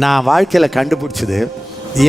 நான் வாழ்க்கையில் கண்டுபிடிச்சது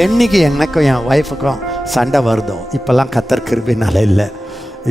என்னைக்கு எனக்கும் என் ஒய்ஃபுக்கும் சண்டை வருதோ இப்போல்லாம் கத்தர் கிருபினால இல்லை.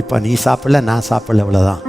இப்போ நீ சாப்பிடல நான் சாப்பிடல இவ்வளோதான்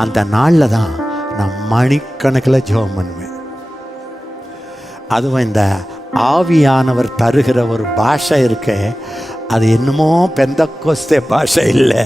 அந்த நாளில் தான் நான் மணிக்கணக்கில் ஜெபம் பண்ணுவேன். அதுவும் இந்த ஆவியானவர் தருகிற ஒரு பாஷை இருக்கே அது என்னமோ பெந்தக்கோஸ்தே பாஷை இல்லை.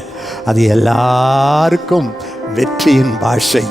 அது எல்லாருக்கும் வெற்றியின் பாஷை.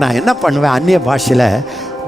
நான் என்ன பண்ணுவேன் அந்நிய பாஷையில்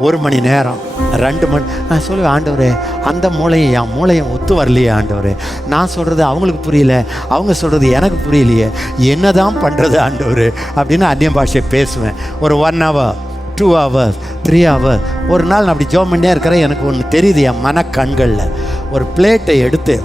ஒரு மணி நேரம் ரெண்டு மணி நான் சொல்லுவேன் ஆண்டவரே அந்த மூளையை என் மூளையும் ஒத்து வரலையே ஆண்டவரே. நான் சொல்கிறது அவங்களுக்கு புரியல அவங்க சொல்கிறது எனக்கு புரியலையே. என்ன தான் பண்ணுறது ஆண்டவர் அப்படின்னு அந்நிய பாஷையை பேசுவேன். ஒரு one hour two hours three hours ஒரு நாள் நான் அப்படி ஜோம் பண்ணியே இருக்கிறேன் எனக்கு ஒன்று தெரியுது என் மனக்கண்களில். ஒரு பிளேட்டை எடுத்து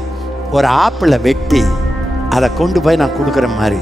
ஒரு ஆப்பிளை வெட்டி அதை கொண்டு போய் நான் கொடுக்குற மாதிரி.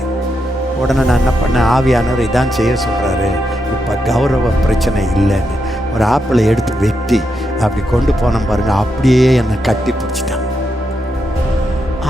உடனே நான் என்ன பண்ணேன்? ஆவியானவர் இதான் செய்ய சொல்கிறாரு இப்போ கௌரவ பிரச்சனை இல்லைன்னு ஒரு ஆப்பிளை எடுத்து வெட்டி அப்படி கொண்டு போன பாருங்கள் அப்படியே என்னை கட்டி பிடிச்சிட்டான்.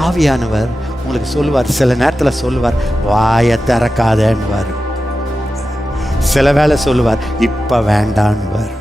ஆவியானவர் உங்களுக்கு சொல்லுவார் சில நேரத்தில் சொல்லுவார் வாயை திறக்காதேன்னுவார். சில வேளை சொல்லுவார் இப்போ வேண்டான்வார்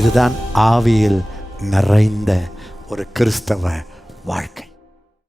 இதுதான் ஆவியில் நிறைந்த ஒரு கிறிஸ்தவ வாழ்க்கை.